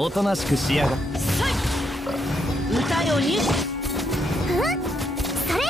おとなしくしやが歌よにうんそれ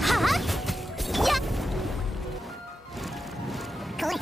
はあやこい。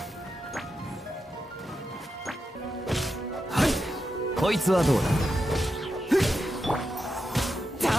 こいつはどうだ？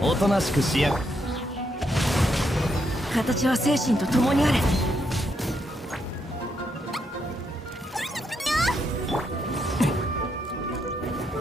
おとなしくしやが形は精神と共にあれ。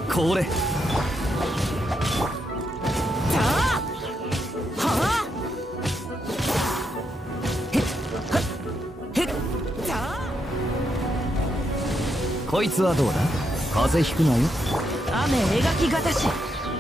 これ。だあはあへっはっへっだあこいつはどうだ？風邪ひくなよ。雨描きがたしウ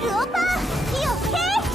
オパーよへは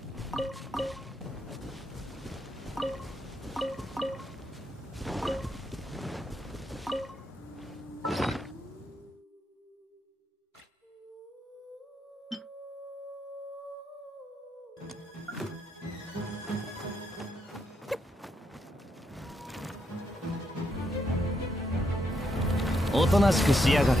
おとなしくしやがる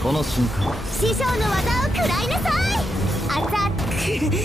この瞬間。師匠の技を食らいなさい。アタック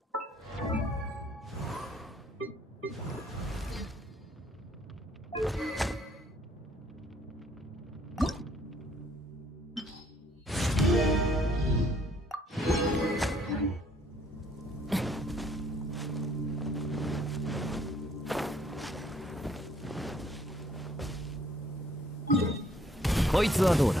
こいつはどうだ？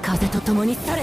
風と共に去れ。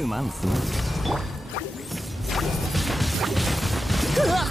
すまんすまんうわっ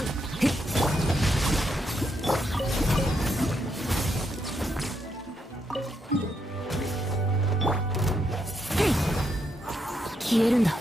消えるんだ。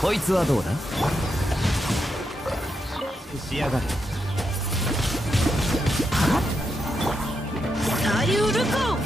こいつはどうだ？しやがれサリュールコ。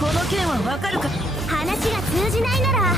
この件はわかるか？話が通じないなら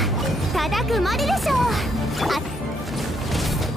叩くまででしょう。あ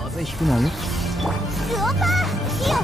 風邪ひくなよ。ウオパーよ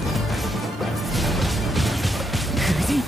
風神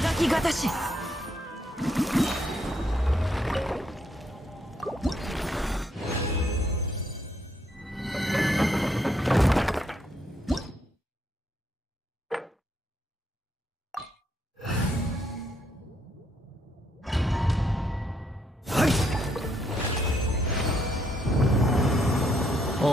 描きがたし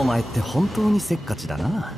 お前って本当にせっかちだな。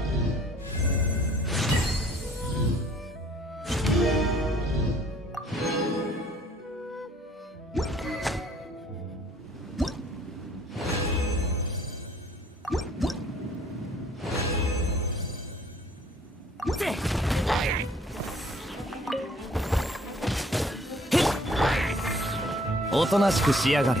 おとなしくしやがれ。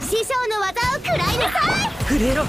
師匠の技を食らいなさい。触れろ。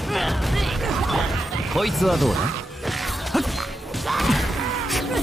こいつはどうだ？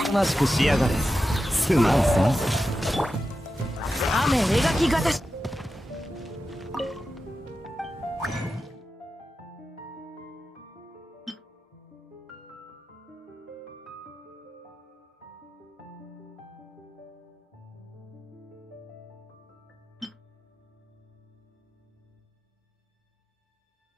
おとなしくしやがれ。すまんすまん雨描きがたし